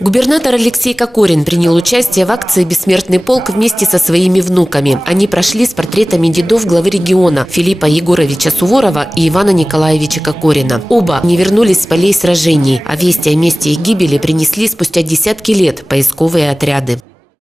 Губернатор Алексей Кокорин принял участие в акции «Бессмертный полк» вместе со своими внуками. Они прошли с портретами дедов главы региона Филиппа Егоровича Суворова и Ивана Николаевича Кокорина. Оба не вернулись с полей сражений, а вести о месте их гибели принесли спустя десятки лет поисковые отряды.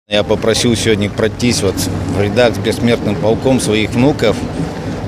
Я попросил сегодня пройтись вот в рядах с бессмертным полком своих внуков.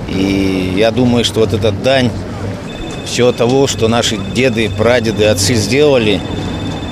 И я думаю, что вот эта дань всего того, что наши деды, прадеды, отцы сделали.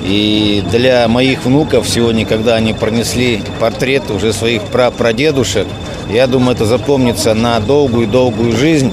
И для моих внуков сегодня, когда они пронесли портрет уже своих прапрадедушек, я думаю, это запомнится на долгую-долгую жизнь.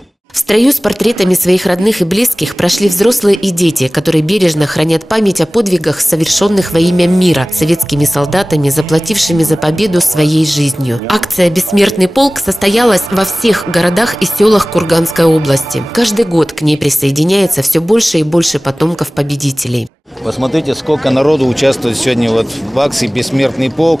В строю с портретами своих родных и близких прошли взрослые и дети, которые бережно хранят память о подвигах, совершенных во имя мира советскими солдатами, заплатившими за победу своей жизнью. Акция «Бессмертный полк» состоялась во всех городах и селах Курганской области. Каждый год к ней присоединяется все больше и больше потомков победителей. Посмотрите, сколько народу участвует сегодня вот в акции «Бессмертный полк».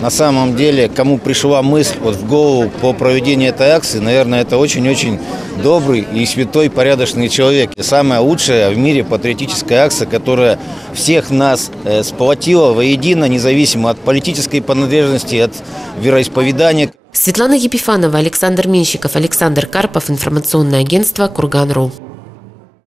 На самом деле, кому пришла мысль вот в голову по проведению этой акции, наверное, это очень-очень добрый и святой, порядочный человек. И самая лучшая в мире патриотическая акция, которая всех нас э, сплотила воедино, независимо от политической принадлежности, от вероисповедания. Светлана Епифанова, Александр Менщиков, Александр Карпов, информационное агентство «Курган.ру».